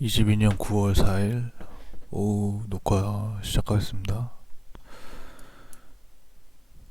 22년 9월 4일 오후 녹화 시작하겠습니다.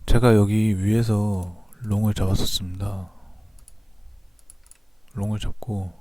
제가 여기 위에서 롱을 잡았었습니다. 롱을 잡고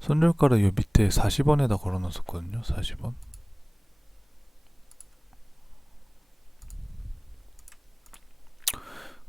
손절가를 요 밑에 40원에다 걸어 놨었거든요. 40원.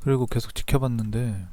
그리고 계속 지켜봤는데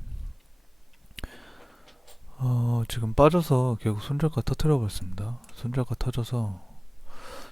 어, 지금 빠져서 결국 손절가 터트려 버렸습니다. 손절가 터져서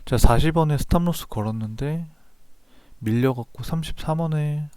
제가 40원에 스탑로스 걸었는데 밀려갖고 33원에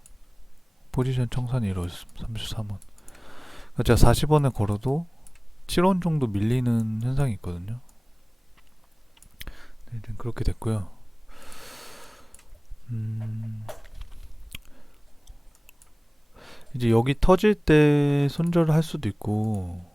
포지션 청산이 이루어졌습니다. 33원. 그러니까 제가 40원에 걸어도 7원 정도 밀리는 현상이 있거든요. 네, 이제 그렇게 됐고요. 음, 이제 여기 터질 때 손절을 할 수도 있고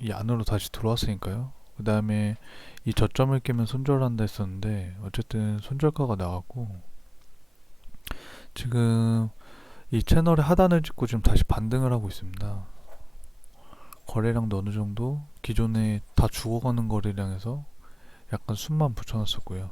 이 안으로 다시 들어왔으니까요. 그 다음에 이 저점을 깨면 손절한다 했었는데 어쨌든 손절가가 나왔고 지금 이 채널의 하단을 찍고 지금 다시 반등을 하고 있습니다. 거래량도 어느 정도 기존에 다 죽어가는 거래량에서 약간 숨만 붙여놨었고요.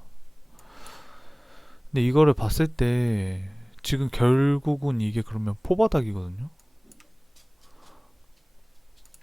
근데 이거를 봤을 때 지금 결국은 이게 그러면 포바닥이거든요.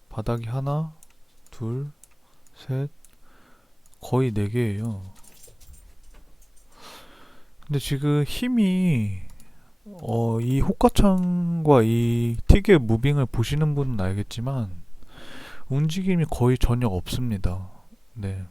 바닥이 하나, 둘, 셋, 거의 네 개예요. 근데 지금 힘이 어, 이 호가창과 이 틱의 무빙을 보시는 분은 알겠지만 움직임이 거의 전혀 없습니다. 네.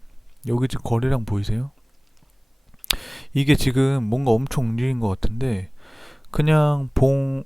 여기 지금 거래량 보이세요? 이게 지금 뭔가 엄청 움직인 것 같은데 그냥 봉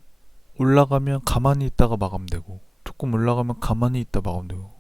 올라가면 가만히 있다가 마감되고 조금 올라가면 가만히 있다 마감되고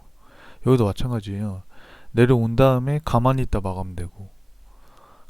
여기도 마찬가지예요. 내려온 다음에 가만히 있다 마감 되고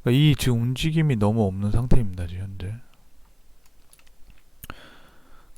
그러니까 이 지금 움직임이 너무 없는 상태입니다. 지금 현재.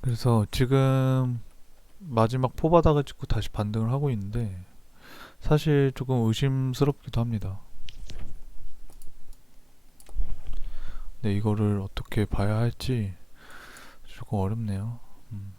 그래서 지금 마지막 포바닥을 찍고 다시 반등을 하고 있는데 사실 조금 의심스럽기도 합니다. 네, 이거를 어떻게 봐야 할지 조금 어렵네요. 음.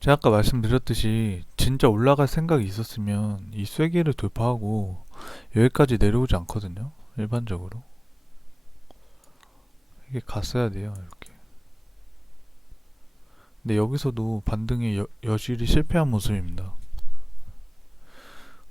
제가 아까 말씀드렸듯이 진짜 올라갈 생각이 있었으면 이 쐐기를 돌파하고 여기까지 내려오지 않거든요. 일반적으로. 이게 갔어야 돼요. 이렇게. 근데 여기서도 반등의 여, 여실히 실패한 모습입니다.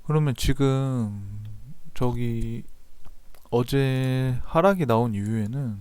그러면 지금 저기 어제 하락이 나온 이후에는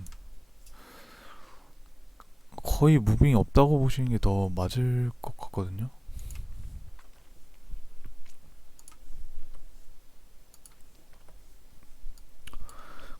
거의 무빙이 없다고 보시는 게 더 맞을 것 같거든요.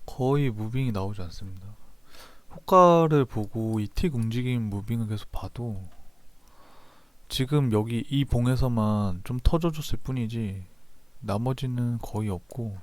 거의 무빙이 나오지 않습니다. 호가를 보고 이 틱 움직임 무빙을 계속 봐도 지금 여기 이 봉에서만 좀 터져줬을 뿐이지 나머지는 거의 없고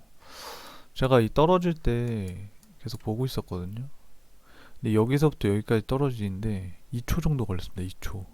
제가 이 떨어질 때 계속 보고 있었거든요. 근데 여기서부터 여기까지 떨어지는데 2초 정도 걸렸습니다. 2초.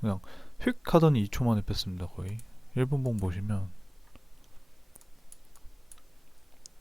그냥 휙 하더니 2초 만에 뺐습니다. 거의. 1분봉 보시면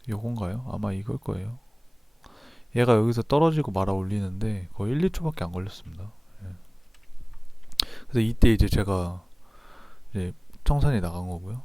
요건가요? 아마 이걸 거예요. 얘가 여기서 떨어지고 말아 올리는데 거의 1, 2초밖에 안 걸렸습니다. 예. 그래서 이때 이제 제가 이제 청산이 나간 거고요.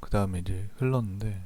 그 다음에 이제 흘렀는데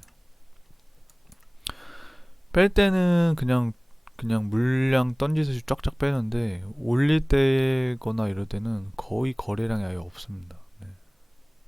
뺄 때는 그냥 그냥 물량 던지듯이 쫙쫙 빼는데 올릴 때거나 이럴 때는 거의 거래량이 아예 없습니다. 네.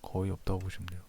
거의 없다고 보시면 돼요.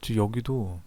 지금 여기도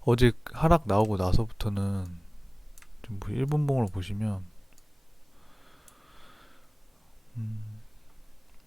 어제 하락 나오고 나서부터는 좀 1분봉으로 보시면 음,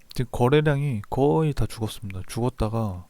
지금 거래량이 거의 다 죽었습니다. 죽었다가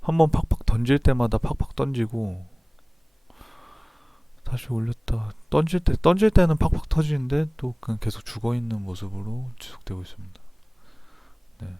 한번 팍팍 던질 때마다 팍팍 던지고 다시 올렸다 던질 때 던질 때는 팍팍 터지는데 또 그냥 계속 죽어 있는 모습으로 지속되고 있습니다. 네.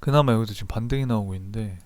그나마 여기서 지금 반등이 나오고 있는데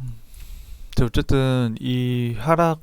음, 어쨌든 이 하락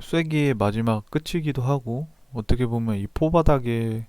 쐐기의 마지막 끝이기도 하고 어떻게 보면 이 포바닥에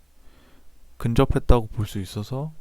근접했다고 볼 수 있어서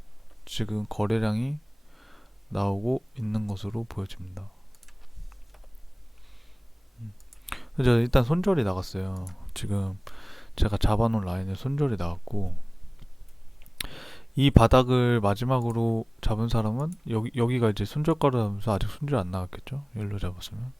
지금 거래량이 나오고 있는 것으로 보여집니다. 음. 그죠? 일단 손절이 나갔어요. 지금 제가 잡아놓은 라인에 손절이 나왔고 이 바닥을 마지막으로 잡은 사람은 여기 여기가 이제 손절가로 하면서 아직 손절 안 나왔겠죠? 열로 잡았으면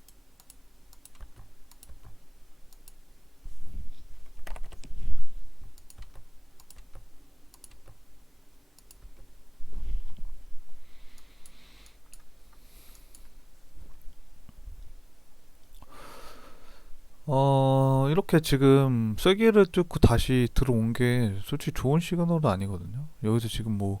어 이렇게 지금 쐐기를 뚫고 다시 들어온 게 솔직히 좋은 시그널은 아니거든요. 여기서 지금 뭐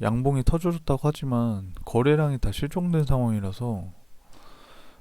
양봉이 터져줬다고 하지만 거래량이 다 실종된 상황이라서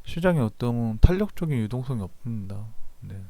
시장에 어떤 탄력적인 유동성이 없습니다. 네.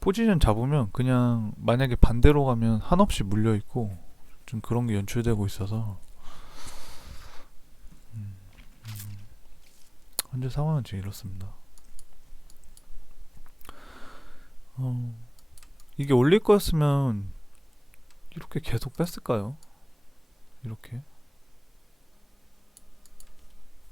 포지션 잡으면 그냥 만약에 반대로 가면 한없이 물려 있고 좀 그런 게 연출되고 있어서 음, 음, 현재 상황은 지금 이렇습니다. 어, 이게 올릴 거였으면 이렇게 계속 뺐을까요? 이렇게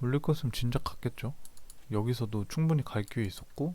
올릴 거였으면 진작 갔겠죠. 여기서도 충분히 갈 기회 있었고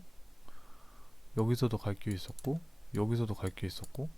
여기서도 갈 기회 있었고 여기서도 갈 기회 있었고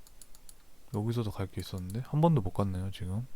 여기서도 갈 기회 있었는데 한 번도 못 갔네요 지금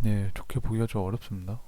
네 좋게 보기가 좀 어렵습니다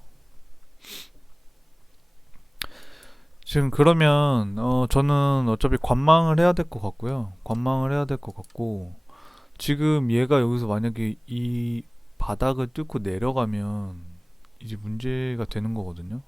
지금 그러면 어 저는 어차피 관망을 해야 될 것 같고요 관망을 해야 될 것 같고 지금 얘가 여기서 만약에 이 바닥을 뚫고 내려가면 이제 문제가 되는 거거든요.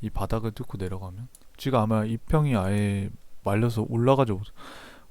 이 바닥을 뚫고 내려가면 지금 아마 이 평이 아예 말려서 올라가지 못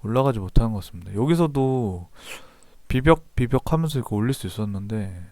올라가지 못하는 것 같습니다. 여기서도 비벽 비벽 하면서 이거 올릴 수 있었는데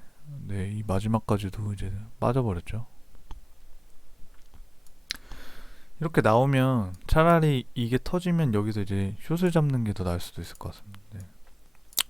네, 이 마지막까지도 이제 빠져버렸죠. 이렇게 나오면 차라리 이게 터지면 여기서 이제 숏을 잡는 게 더 나을 수도 있을 것 같습니다. 네.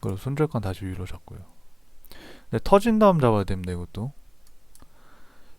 그리고 손절감 다시 위로 잡고요. 네, 터진 다음 잡아야 됩니다. 이것도.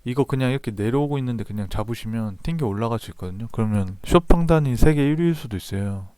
이거 그냥 이렇게 내려오고 있는데 그냥 잡으시면 튕겨 올라갈 수 있거든요. 그러면 숏 평단이 세계 1위일 수도 있어요.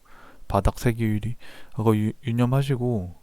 바닥 세계 1위. 그거 유, 유념하시고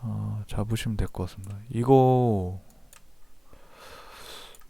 어, 잡으시면 될 것 같습니다. 이거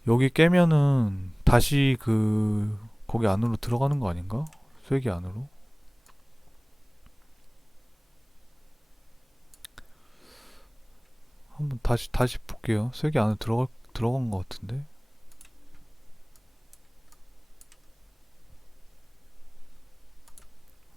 여기 깨면은 다시 그 거기 안으로 들어가는 거 아닌가? 쐐기 안으로? 한번 다시 다시 볼게요. 쐐기 안에 들어갈 들어간 것 같은데.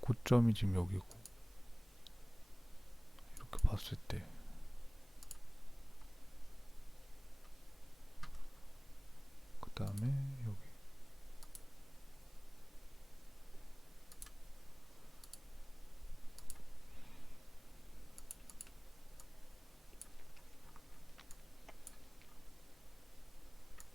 고점이 지금 여기고 봤을 때. 그 다음에 여기.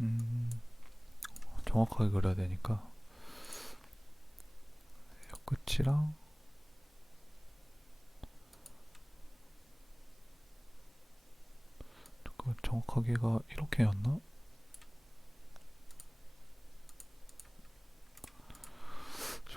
음, 정확하게 그려야 되니까. 끝이랑 정확하게가 이렇게였나?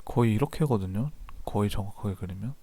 거의 이렇게거든요. 거의 정확하게 그리면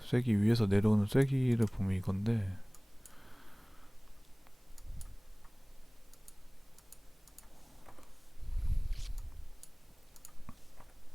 쐐기 위에서 내려오는 쐐기를 보면 이건데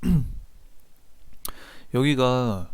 여기가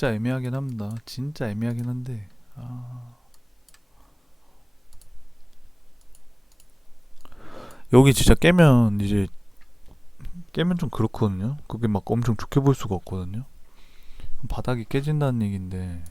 진짜 애매하긴 합니다. 진짜 애매하긴 한데 아... 여기 진짜 깨면 이제 깨면 좀 그렇거든요. 그게 막 엄청 좋게 볼 수가 없거든요. 바닥이 깨진다는 얘긴데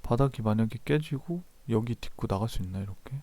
바닥이 만약에 깨지고 여기 딛고 나갈 수 있나 이렇게?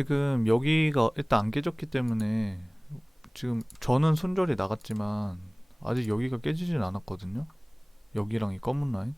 지금 여기가 일단 안 깨졌기 때문에 지금 저는 손절이 나갔지만 아직 여기가 깨지진 않았거든요. 여기랑 이 검은 라인.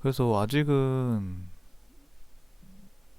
그래서 아직은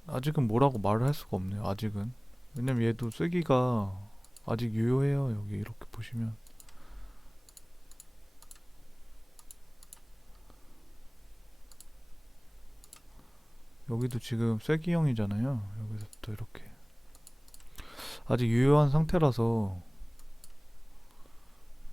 아직은 뭐라고 말을 할 수가 없네요. 아직은. 왜냐면 얘도 쐐기가 아직 유효해요. 여기 이렇게 보시면. 여기도 지금 쐐기형이잖아요. 여기서부터 이렇게. 아직 유효한 상태라서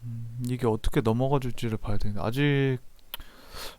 음, 이게 어떻게 넘어가 줄지를 봐야 되는데 아직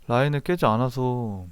라인을 깨지 않아서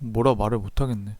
뭐라 말을 못 하겠네.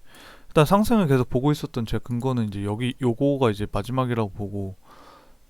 일단 상승을 계속 보고 있었던 제 근거는 이제 여기 요거가 이제 마지막이라고 보고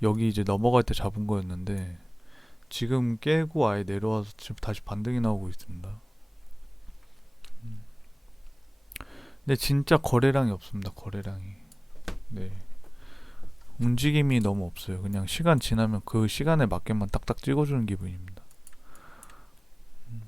여기 이제 넘어갈 때 잡은 거였는데 지금 깨고 아예 내려와서 지금 다시 반등이 나오고 있습니다. 음. 근데 진짜 거래량이 없습니다. 거래량이. 네. 움직임이 너무 없어요. 그냥 시간 지나면 그 시간에 맞게만 딱딱 찍어주는 기분입니다. 음.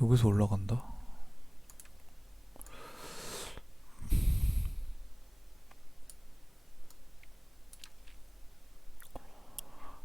여기서 올라간다.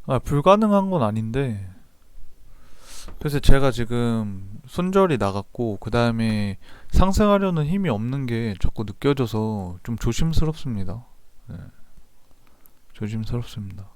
아, 불가능한 건 아닌데. 그래서 제가 지금 손절이 나갔고, 그 다음에 상승하려는 힘이 없는 게 자꾸 느껴져서 좀 조심스럽습니다. 네. 조심스럽습니다.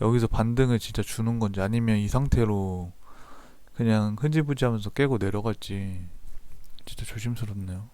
여기서 반등을 진짜 주는 건지 아니면 이 상태로 그냥 흐지부지 하면서 깨고 내려갈지 진짜 조심스럽네요.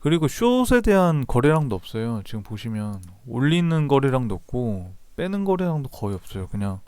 그리고 숏에 대한 거래량도 없어요. 지금 보시면 올리는 거래량도 없고 빼는 거래량도 거의 없어요. 그냥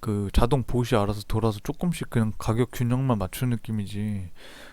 그 자동 봇이 알아서 돌아서 조금씩 그냥 가격 균형만 맞추는 느낌이지.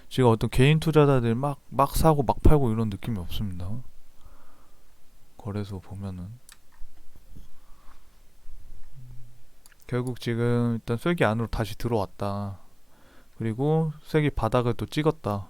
지금 어떤 개인 투자자들 막 막 사고 막 팔고 이런 느낌이 없습니다. 거래소 보면은 결국 지금 일단 쐐기 안으로 다시 들어왔다. 그리고 쐐기 바닥을 또 찍었다.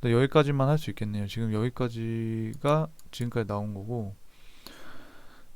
근데 여기까지만 할 수 있겠네요. 지금 여기까지가 지금까지 나온 거고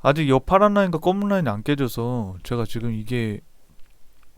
아직 여 파란 라인과 검은 라인이 안 깨져서 제가 지금 이게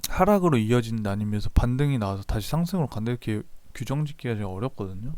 하락으로 이어진다 아니면서 반등이 나와서 다시 상승으로 간다 이렇게 규정 짓기가 제가 어렵거든요.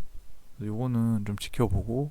요거는 좀 지켜보고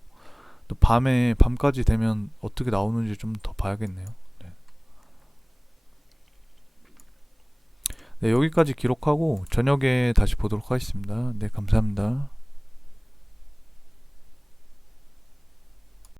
또 밤에 밤까지 되면 어떻게 나오는지 좀 더 봐야겠네요. 네. 네, 여기까지 기록하고 저녁에 다시 보도록 하겠습니다. 네, 감사합니다.